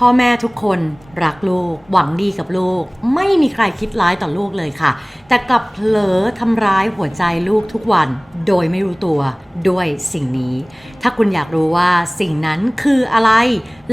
พ่อแม่ทุกคนรักลูก หวังดีกับลูก ไม่มีใครคิดร้ายต่อลูกเลยค่ะ แต่กลับเผลอทำร้ายหัวใจลูกทุกวัน โดยไม่รู้ตัวด้วยสิ่งนี้ ถ้าคุณอยากรู้ว่าสิ่งนั้นคืออะไร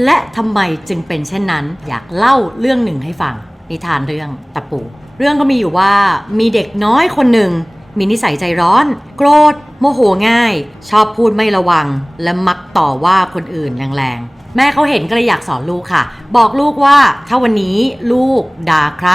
และทำไมจึงเป็นเช่นนั้น อยากเล่าเรื่องหนึ่งให้ฟัง นิทานเรื่องตะปู เรื่องก็มีอยู่ว่ามีเด็กน้อยคนหนึ่งมีนิสัยใจร้อน โกรธ โมโหง่าย ชอบพูดไม่ระวัง และมักต่อว่าคนอื่นแรงๆ แม่เขาเห็นก็เลยอยากสอนลูกค่ะ บอกลูกว่าถ้าวันนี้ลูกด่าใคร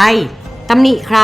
ตำหนิใคร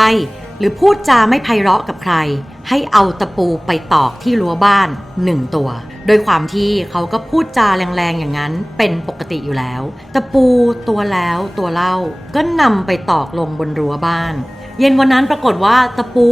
หรือพูดจาไม่ไพเราะกับใคร ให้เอาตะปูไปตอกที่รั้วบ้านหนึ่งตัว โดยความที่เขาก็พูดจาแรงๆอย่างนั้นเป็นปกติอยู่แล้ว ตะปูตัวแล้วตัวเล่าก็นำไปตอกลงบนรั้วบ้านเย็นวันนั้นปรากฏว่าตะปู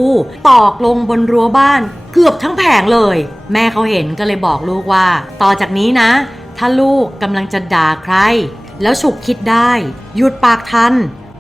ตอกลงบนรั้วบ้าน เกือบทั้งแผงเลย แม่เขาเห็นก็เลยบอกลูกว่า ต่อจากนี้นะ ถ้าลูกกำลังจะด่าใคร แล้วฉุกคิดได้ หยุดปากทัน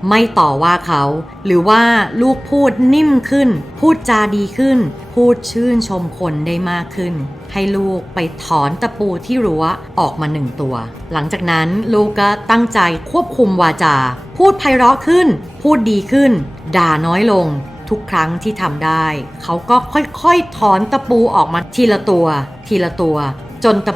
ไม่ต่อว่าเขา หรือว่าลูกพูดนิ่มขึ้น พูดจาดีขึ้น พูดชื่นชมคนได้มากขึ้น ให้ลูกไปถอนตะปูที่รั้วออกมาหนึ่งตัว หลังจากนั้นลูกก็ตั้งใจควบคุมวาจา พูดไพเราะขึ้น พูดดีขึ้น ด่าน้อยลงทุกครั้งที่ทำได้ เขาก็ค่อยๆ ถอนตะปูออกมาทีละตัว ทีละตัว จนตะ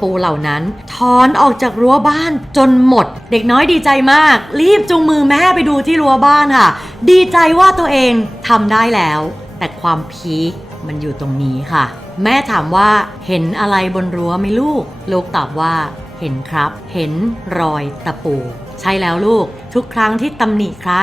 ปูเหล่านั้นถอนออกจากรั้วบ้านจนหมด เด็กน้อยดีใจมาก รีบจูงมือแม่ไปดูที่รั้วบ้านค่ะ ดีใจว่าตัวเองทำได้แล้ว แต่ความพีคมันอยู่ตรงนี้ค่ะ แม่ถามว่าเห็นอะไรบนรั้วไหมลูก ลูกตอบว่าเห็นครับ เห็นรอยตะปู ใช่แล้วลูก ทุกครั้งที่ตำหนิใคร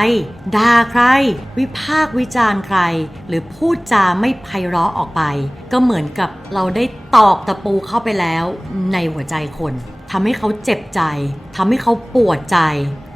ด่าใคร วิพากษ์วิจารณ์ใคร หรือพูดจาไม่ไพเราะออกไป ก็เหมือนกับเราได้ตอกตะปูเข้าไปแล้วในหัวใจคนทำให้เขาเจ็บใจทำให้เขาปวดใจ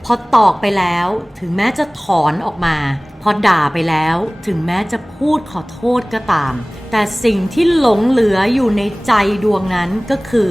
พอตอกไปแล้ว ถึงแม้จะถอนออกมา พอด่าไปแล้ว ถึงแม้จะพูดขอโทษก็ตาม แต่สิ่งที่หลงเหลืออยู่ในใจดวงนั้นก็คือ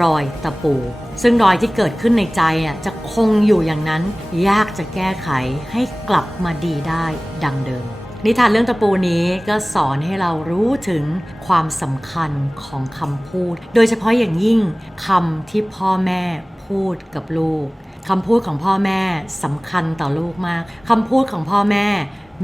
รอยตะปู ซึ่งรอยที่เกิดขึ้นในใจอะจะ คงอยู่อย่างนั้นยากจะแก้ไขให้กลับมาดีได้ดังเดิม นิทานเรื่องตะปูนี้ก็สอนให้เรารู้ถึงความสำคัญของคำพูด โดยเฉพาะอย่างยิ่งคำที่พ่อแม่พูดกับลูกคำพูดของพ่อแม่สำคัญต่อลูกมากคำพูดของพ่อแม่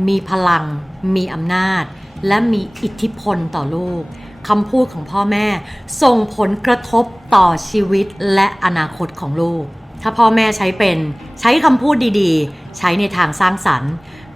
มีพลัง มีอำนาจ และมีอิทธิพลต่อลูกคำพูดของพ่อแม่ ส่งผลกระทบต่อชีวิตและอนาคตของลูก ถ้าพ่อแม่ใช้เป็นใช้คำพูดดีๆ ใช้ในทางสร้างสรรค์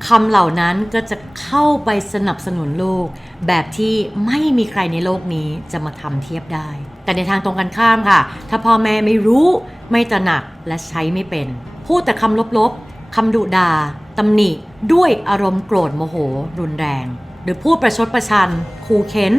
คำเหล่านั้นก็จะเข้าไปสนับสนุนลูก แบบที่ไม่มีใครในโลกนี้จะมาทำเทียบได้ แต่ในทางตรงกันข้ามค่ะ ถ้าพ่อแม่ไม่รู้ไม่ตระหนักและใช้ไม่เป็น พูดแต่คำลบๆคำดุดาตำหนิด้วยอารมณ์โกรธโมโห รุนแรง หรือพูดประชดประชันขู่เข็น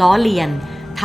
ล้อเลียน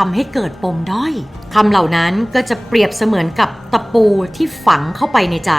ำให้เกิดปมด้อยคำเหล่านั้นก็จะเปรียบเสมือนกับตะปูที่ฝังเข้าไปในใจ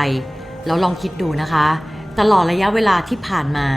แล้วลองคิดดูนะคะ ตลอดระยะเวลาที่ผ่านมา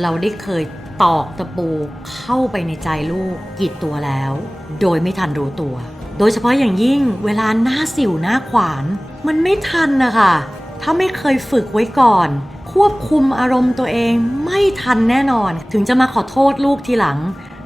เราได้เคยตอกตะปูเข้าไปในใจลูกกี่ตัวแล้ว โดยไม่ทันรู้ตัว โดยเฉพาะอย่างยิ่งเวลาหน้าสิวหน้าขวาน มันไม่ทันนะคะถ้าไม่เคยฝึกไว้ก่อน ควบคุมอารมณ์ตัวเองไม่ทันแน่นอน ถึงจะมาขอโทษลูกทีหลัง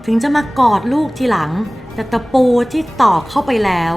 ถึงจะมากอดลูกทีหลัง แต่ตะปูที่ตอกเข้าไปแล้ว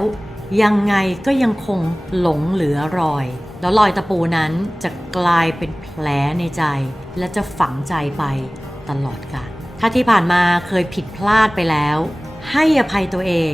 ยังไงก็ยังคงหลงเหลือรอย แล้วรอยตะปูนั้นจะกลายเป็นแผลในใจ และจะฝังใจไปตลอดกาลถ้าที่ผ่านมาเคยผิดพลาดไปแล้ว ให้อภัยตัวเอง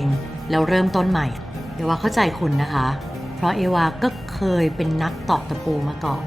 แล้วเริ่มต้นใหม่เอวาเข้าใจคุณนะคะ เพราะเอวาก็เคยเป็นนักตอกตะปูมาก่อน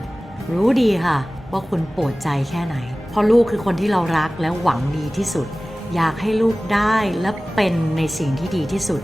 รู้ดีค่ะ ว่าคุณปวดใจแค่ไหน เพราะลูกคือคนที่เรารักและหวังดีที่สุด อยากให้ลูกได้และเป็นในสิ่งที่ดีที่สุด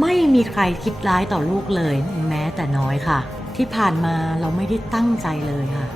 ไม่มีใครคิดร้ายต่อลูกเลย แม้แต่น้อยค่ะ ที่ผ่านมาเราไม่ได้ตั้งใจเลยค่ะ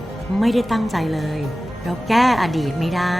ไม่ได้ตั้งใจเลย เราแก้อดีตไม่ได้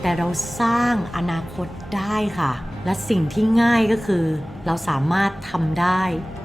แต่เราสร้างอนาคตได้ค่ะ และสิ่งที่ง่ายก็คือ เราสามารถทำได้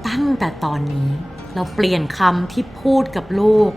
ตั้งแต่ตอนนี้ เราเปลี่ยนคำที่พูดกับลูก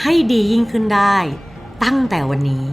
ให้ดียิ่งขึ้นได้ ตั้งแต่วันนี้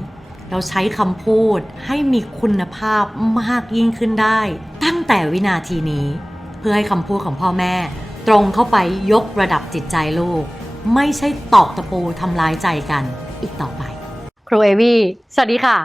เราใช้คำพูดให้มีคุณภาพมากยิ่งขึ้นได้ ตั้งแต่วินาทีนี้ เพื่อให้คำพูดของพ่อแม่ ตรงเข้าไปยกระดับจิตใจลูก ไม่ใช่ตอกตะปูทำลายใจกันอีกต่อไป ครูเอวี่สวัสดีค่ะ